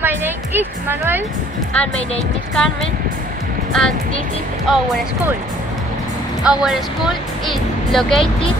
my name is Manuel. And my name is Carmen. And this is our school. Our school is located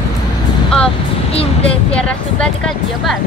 of in the Sierra Subbética Geopark.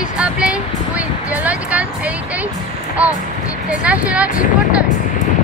It's a place with geological heritage of international importance.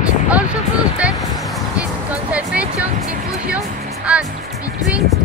It also boosted its conservation, diffusion, and between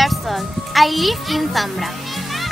I live in Zambra.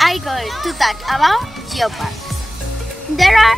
I go to talk about geoparks. There are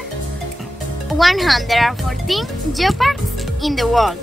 114 geoparks in the world.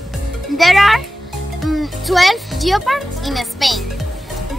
There are mm, 12 geoparks in Spain.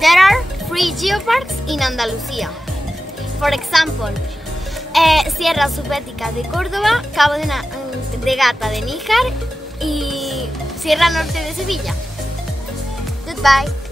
There are 3 geoparks in Andalucía. For example, eh, Sierra Subética de Córdoba, Cabo de, Na- de Gata de Níjar y Sierra Norte de Sevilla. Goodbye.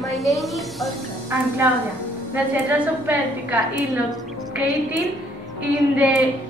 My name is Oscar. and Claudia. The Sierra Subtropical is located in the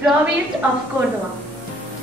province of Córdoba.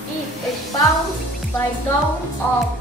It is found by town of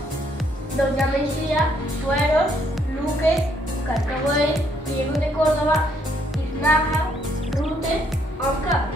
Doña Mencía, Fueros, Luque, Carcabuey, Diego de Córdoba, Iznaja, Rute, Cap.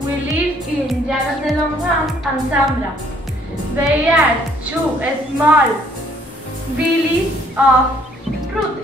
We live in Llanos de Longan and Zambra. They are two small villages of fruit.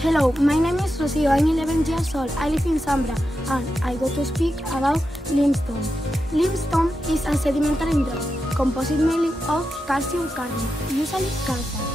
Hello, my name is Rocio. I'm 11 years old. I live in Zambra and I go to speak about limestone. Limestone is a sedimentary rock composed mainly of calcium carbonate, usually calcite.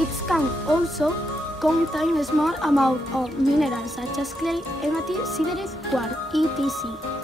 It can also contain a small amount of minerals such as clay, hematite, siderite, quartz, etc.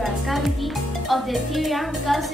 cavity of the terrain caused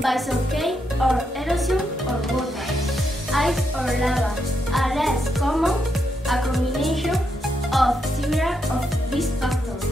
by subcave or erosion or water. Ice or lava are less common, a combination of several of these factors.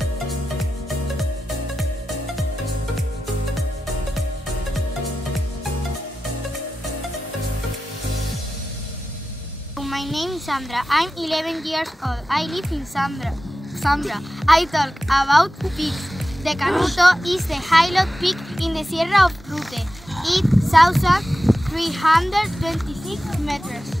My name is Sandra. I'm 11 years old. I live in Sandra. Sandra. I talk about peaks. The Canuto is the highest peak in the Sierra of Rute. It's 1,326 meters.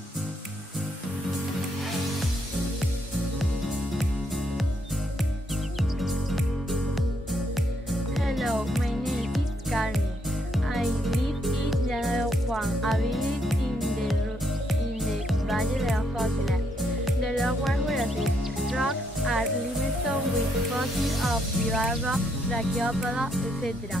The lower Jurassic rocks are limestone with fossils of bivalve, brachiopoda, etc.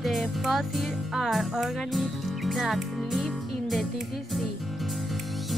The fossils are organisms that live in the TTC.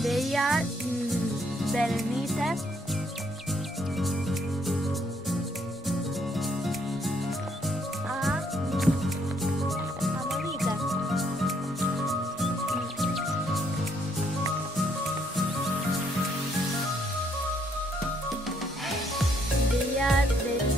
They are mm, Berenices,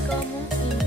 como um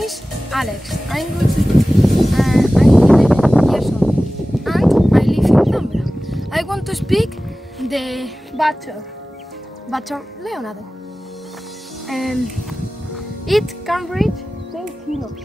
Alex. I'm going to, uh, I'm 11 years old and I live in Zambra. I want to speak the butter, butter Leonardo. Um, it can reach 10 kilos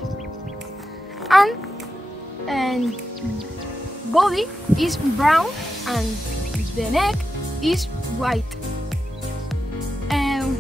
and, and body is brown and the neck is white. Um,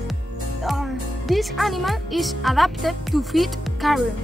uh, this animal is adapted to feed carrion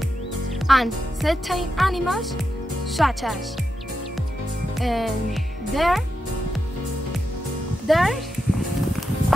and certain animals such as um, deer, deer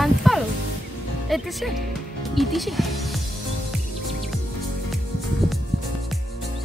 and follow, etc. etc.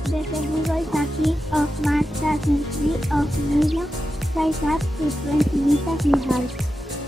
The segundo is a king of March tree of medium size up to 20 meters in height,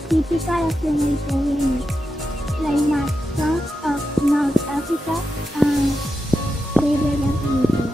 typical of the Mediterranean, like zones of North Africa and increíble gran película.